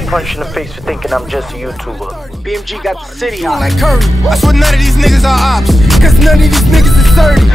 get punched in the face for thinking I'm just a YouTuber. BMG got the city hot. Like Curry. I swear none of these niggas are ops. Cause none of these niggas is 30.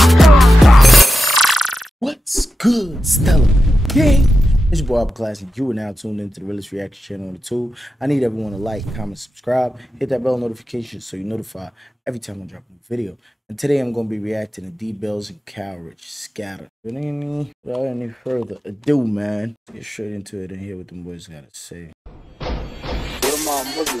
What's good, Stella? Gang. It's your boy Upper Classic. You are now tuned into the realest reaction channel on the tube. I need everyone to like, comment, subscribe, hit that bell notification so you're notified every time I drop a new video. And today I'm going to be reacting to Dee Billz and Kyle Richh Scatter. Without any further ado, man, let's get straight into it and hear what them boys got to say. What am I mother,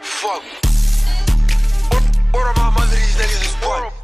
Fuck. What, what are my mother these niggas is what?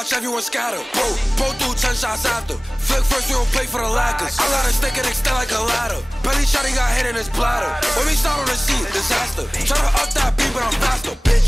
Watch everyone scatter. Bro, bro through 10 shots after. Flick first, we don't play for the laggers. I let a stick and extend like a ladder. Belly shot, he got hit in his bladder. When we start on the scene, disaster. Try to up that beat, but I'm faster, bitch.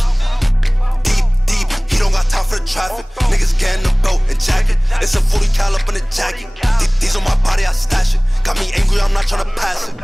deep, deep. He don't got time for the traffic. Niggas getting the belt and jacket. It's a 40 cal up in the jacket. These on my body, I stash it. Got me angry, I'm not trying to pass it.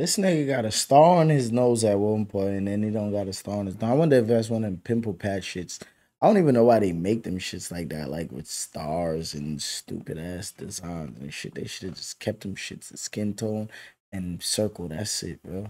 This nigga got a star on his nose at one point, and then he don't got a star on his nose. I wonder if that's one of them pimple patch shits. I don't even know why they make them shits like that, like with stars and stupid ass designs and shit. They should have just kept them shits the skin tone and circle. That's it, bro.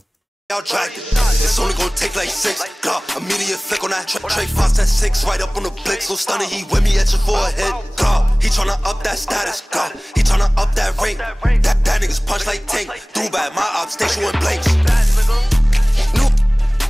Y'all dragged it. It's only gonna take like six. Glock, immediate flick on that tra- Trey Fox, six, right up on the blick. So stunning, he with me at your forehead. Glock, he tryna up that status. Glock, he tryna up that rank. That, that niggas punch like tank. Do bad, my op station with blanks. New,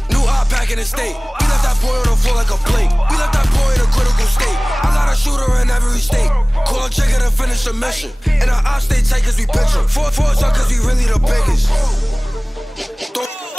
new eye back in the state. We left that boy on the floor like a plate. We left that boy in a critical state. I got a shooter in every state. Call a trigger to finish the mission. And our op stay tight cause we pitch 'em. Four, four up cause we really the biggest.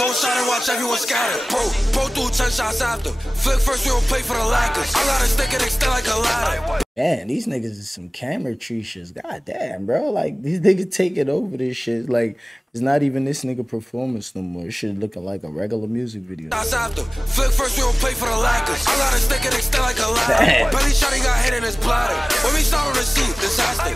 Throw, shot and watch everyone scatter. Bro, bro through 10 shots after. Flick first, we don't play for the laggers. I got a stick and extend like a ladder. Man, these niggas is some camera tree shits. God damn, bro. Like these niggas taking over this shit. Like it's not even this nigga performance no more. It should looking like a regular music video. After. Flick first, we don't play for the laggers. I got a stick and extend like a ladder. Belly shot, he got hit in his bladder. When we start on the scene, disaster.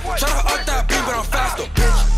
Try to up that beat, but I'm faster, bitch.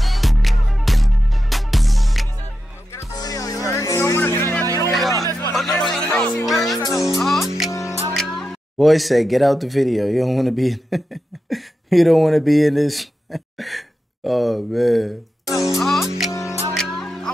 Boy said, "Get out the video. You don't want to be. you don't want to be in this." oh man.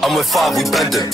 I'm with five, we bending.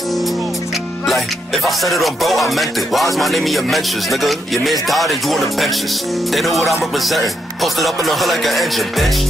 Like, if I said it on bro, I meant it. Why is my name in your mentions, nigga? Your man's died and you on the benches. They know what I'm representing. Posted up in the hood like an engine, bitch.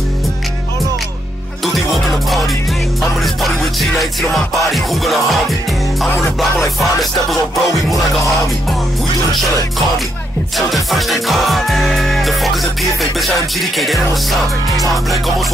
Duty walking the party. I'm in this party with G19 on my body. Who gonna harm me? I'm on the block with like five steppers on bro. We move like a army. We do the chillin',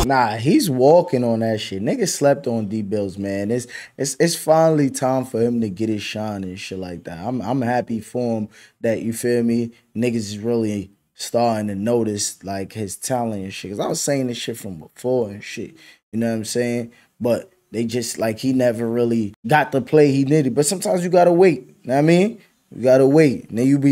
Nah, he's walking on that shit. Niggas slept on Dee Billz, man. It's it's it's finally time for him to get his shine and shit like that. I'm I'm happy for him that you feel me. Niggas is really starting to notice like his talent and shit. Cause I was saying this shit from before and shit. You know what I'm saying? But they just like he never really got the play he needed. But sometimes you gotta wait. You know what I mean? You gotta wait. Then you be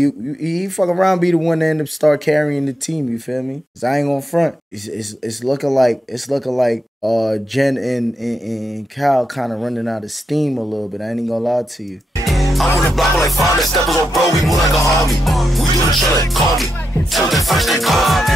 you, he fuck around be the one that end up start carrying the team. You feel me? Cause I ain't gonna front. It's it's, it's looking like it's looking like uh Jen and and, and Kyle kind of running out of steam a little bit. I ain't gonna lie to you. I'm on the block like five steppers on bro. We move like a army. We do the chillin', call me. Till they first they call. The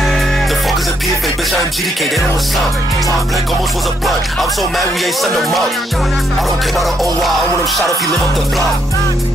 bitch? I'm GDK. They know what's up. Top blick almost was a blunt. I'm so mad we ain't send them up. I don't care about the OY. I want him shot if he live up the block.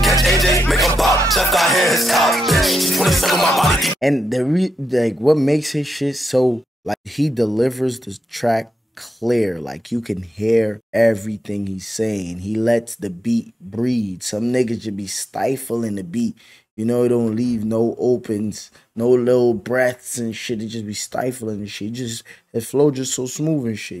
Catch AJ, make him pop. Jeff got hair his top. Bitch, 27 my body. And the re- like what makes his shit so like he delivers the track clear like you can hear everything he's saying he lets the beat breathe some niggas should be stifling the beat you know it don't leave no opens no little breaths and shit it just be stifling and shit just it flow just so smooth and shit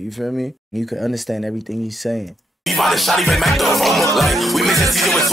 you feel me you can understand everything he's saying. Like, we mixing season with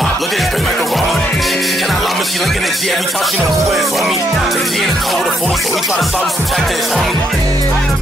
hop, look at this big macaroni. She, cannot she linking every time she me. In the cold of 40, so we try to solve some tactics, homie.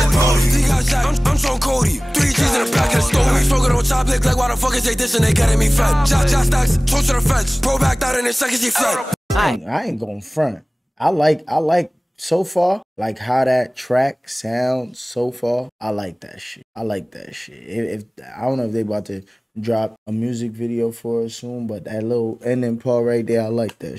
I'm, I'm Sean Cody. Three G's in the back of the store. We smoking on top like why the fuck is they dissing? They getting me fed. Shot, shot stacks, toast to the fence. Pro backed out in the seconds he fled. I ain't, going front. I like I like so far like how that track sounds so far. I like that shit. I like that shit. If, if I don't know if they about to drop a music video for it soon. But that little ending part right there, I like that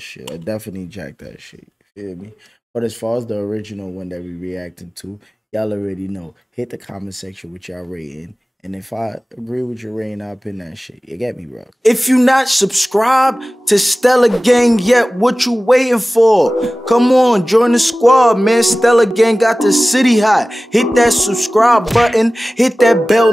shit. I definitely jack that shit. Feel me? But as far as the original one that we reacting to, y'all already know. Hit the comment section with y'all rating. And if I agree with your rating, I'll pin that shit. You get me, bro. If you not subscribed to Stella Gang yet, what you waiting for? Come on, join the squad, man. Stella Gang got the city hot. Hit that subscribe button. Hit that bell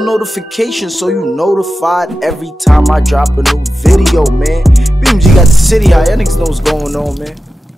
notification so you notified every time I drop a new video, man. BMG got the city hot. Y'all niggas know what's going on, man.